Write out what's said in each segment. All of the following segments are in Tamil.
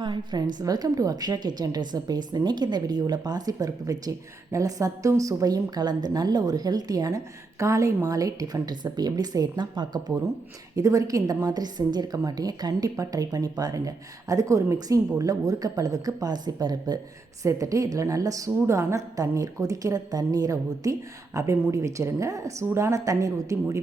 Hi friends welcome to Akshaya kitchen recipes இன்றைக்கி இந்த வீடியோவில் பாசிப்பருப்பு வச்சு நல்ல சத்தும் சுவையும் கலந்து நல்ல ஒரு ஹெல்த்தியான காலை மாலை டிஃபன் ரெசிபி எப்படி செய்யறதுனா பார்க்க போகிறோம் இது வரைக்கும் இந்த மாதிரி செஞ்சுருக்க மாட்டீங்க. கண்டிப்பாக ட்ரை பண்ணி பாருங்கள் அதுக்கு ஒரு மிக்சிங் பவுலில் ஒரு கப் அளவுக்கு பாசிப்பருப்பு சேர்த்துட்டு இதில் நல்ல சூடான தண்ணீர் கொதிக்கிற தண்ணீரை ஊற்றி அப்படியே மூடி வச்சுருங்க. சூடான தண்ணீர் ஊற்றி மூடி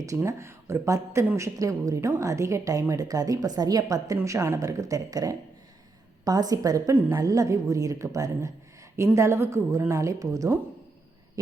வச்சிங்கன்னா ஒரு பத்து நிமிஷத்துலேயே ஊறிடும். அதிக டைம் எடுக்காது. இப்போ சரியாக பத்து நிமிஷம் ஆன பிறகு திறக்கிறேன். பாசிப்பருப்பு நல்லாவே ஊறியிருக்கு பாருங்கள் இந்த அளவுக்கு ஊறினாலே போதும்.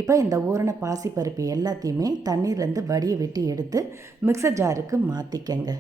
இப்போ இந்த ஊறின பாசிப்பருப்பு எல்லாத்தையுமே தண்ணீர்லேருந்து வடியை வெட்டி எடுத்து மிக்சர் ஜாருக்கு மாற்றிக்கங்க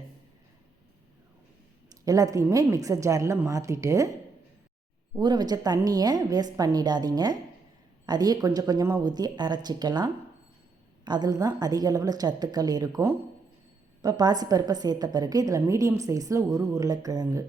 எல்லாத்தையுமே மிக்சர் ஜாரில் மாற்றிட்டு ஊற வச்ச தண்ணியை வேஸ்ட் பண்ணிடாதீங்க. அதையே கொஞ்சம் கொஞ்சமாக ஊற்றி அரைச்சிக்கலாம். அதில் தான் அதிக அளவில் சத்துக்கள் இருக்கும். இப்போ பாசிப்பருப்பை சேர்த்த பிறகு இதில் மீடியம் சைஸில் ஒரு உருளைக்கிழங்கு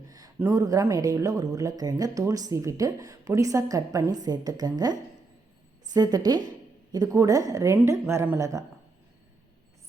நூறு கிராம் எடையுள்ள ஒரு உருளைக்கிழங்கு தோல் சீவிட்டு பொடிசாக கட் பண்ணி சேர்த்துக்கங்க. சேர்த்துட்டு இது கூட ரெண்டு வரமிளகாய்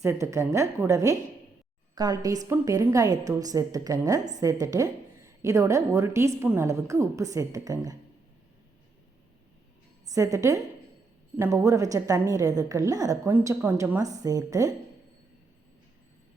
சேர்த்துக்கங்க. கூடவே கால் டீஸ்பூன் பெருங்காயத்தூள் சேர்த்துக்கங்க. சேர்த்துட்டு இதோட ஒரு டீஸ்பூன் அளவுக்கு உப்பு சேர்த்துக்கங்க. சேர்த்துட்டு நம்ம ஊற வச்ச தண்ணீர் இருக்குல்ல அதை கொஞ்சம் கொஞ்சமாக சேர்த்து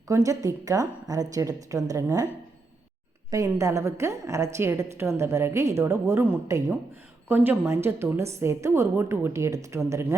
கொஞ்சம் திக்காக அரைச்சி எடுத்துகிட்டு வந்துடுங்க இப்போ இந்த அளவுக்கு அரைச்சி எடுத்துகிட்டு வந்த பிறகு இதோட ஒரு முட்டையும் கொஞ்சம் மஞ்சத்தூள் சேர்த்து ஒரு ஓட்டு ஓட்டி எடுத்துகிட்டு வந்துடுங்க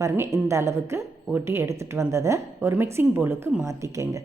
பாருங்கள் இந்த அளவுக்கு ஓட்டி எடுத்துகிட்டு வந்ததை ஒரு மிக்சிங் பவுலுக்கு மாற்றிக்கங்க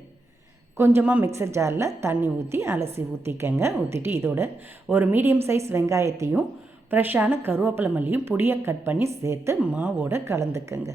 கொஞ்சமாக மிக்சர் ஜாரில் தண்ணி ஊற்றி அலசி ஊற்றிக்கங்க ஊற்றிட்டு இதோட ஒரு மீடியம் சைஸ் வெங்காயத்தையும் ஃப்ரெஷ்ஷான கருவேப்பிலை மல்லியும் பொடியாக கட் பண்ணி சேர்த்து மாவோட கலந்துக்கங்க.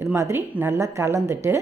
இது மாதிரி நல்லா கலந்துட்டு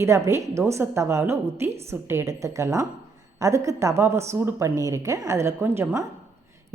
இதை அப்படியே தோசை தவாவில் ஊற்றி சுட்டு எடுத்துக்கலாம். அதுக்கு தவாவை சூடு பண்ணியிருக்கேன். அதில் கொஞ்சமாக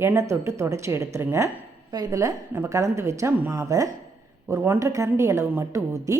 எண்ணெய் தொட்டு தொடச்சி எடுத்துருங்க. இப்போ இதில் நம்ம கலந்து வச்ச மாவை ஒரு ஒன்றரை கரண்டி அளவு மட்டும் ஊற்றி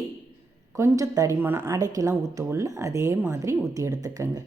கொஞ்சம் தடிமனம் அடைக்கெல்லாம் ஊற்றுவோம்ல அதே மாதிரி ஊற்றி எடுத்துக்கோங்க.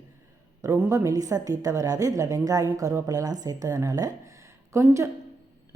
ரொம்ப மெலிசாக தீத்த வராது. இதில் வெங்காயம் கருவேப்பிலலாம் சேர்த்ததுனால கொஞ்சம்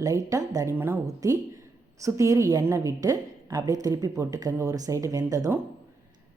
லைட்டாக தடிமனாக ஊற்றி சுற்றியும் எண்ணெய் விட்டு அப்படியே திருப்பி போட்டுக்கோங்க. ஒரு சைடு வெந்ததும்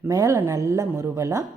மேலே நல்ல முருவலாக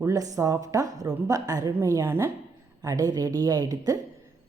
உள்ள சாஃப்டாக ரொம்ப அருமையான அடை ரெடியாக எடுத்து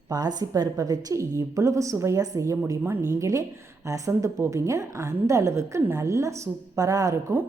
பாசிப்பருப்பை வச்சு இவ்வளவு சுவையாக செய்ய முடியுமா? நீங்களே அசந்து போவீங்க. அந்த அளவுக்கு நல்லா சூப்பராக இருக்கும்.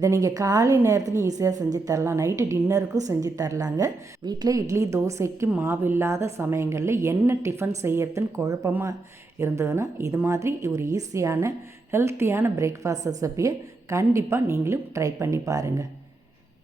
இதை நீங்கள் காலை நேரத்துலையும் ஈஸியாக செஞ்சு தரலாம். நைட்டு டின்னருக்கும் செஞ்சு தரலாங்க. வீட்டில் இட்லி தோசைக்கு மாவு இல்லாத சமயங்களில் என்ன டிஃபன் செய்யறதுன்னு குழப்பமாக இருந்ததுன்னா இது மாதிரி ஒரு ஈஸியான ஹெல்த்தியான பிரேக்ஃபாஸ்ட் ரெசிப்பியை கண்டிப்பாக நீங்களும் ட்ரை பண்ணி பாருங்கள்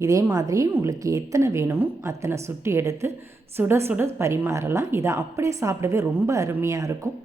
இதே மாதிரி உங்களுக்கு எத்தனை வேணுமோ அத்தனை சுட்டி எடுத்து சுட சுட பரிமாறலாம். இதை அப்படியே சாப்பிடவே ரொம்ப அருமையாக இருக்கும்.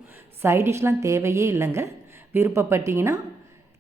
சைடிஷ்லாம் தேவையே இல்லைங்க. விருப்பப்பட்டிங்கன்னா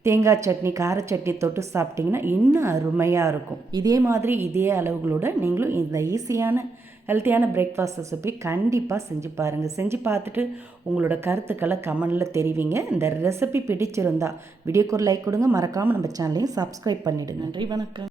தேங்காய் சட்னி கார சட்னி தொட்டு சாப்பிட்டிங்கன்னா இன்னும் அருமையாக இருக்கும். இதே மாதிரி இதே அளவுகளோட நீங்களும் இந்த ஈஸியான ஹெல்த்தியான பிரேக்ஃபாஸ்ட் ரெசிபி கண்டிப்பாக செஞ்சு பாருங்கள் செஞ்சு பார்த்துட்டு உங்களோட கருத்துக்களை கமெண்டில் தெரிவிங்க. இந்த ரெசிபி பிடிச்சிருந்தா வீடியோக்கு ஒரு லைக் கொடுங்க. மறக்காமல் நம்ம சேனலையும் சப்ஸ்கிரைப் பண்ணிவிடுங்க நன்றி வணக்கம்.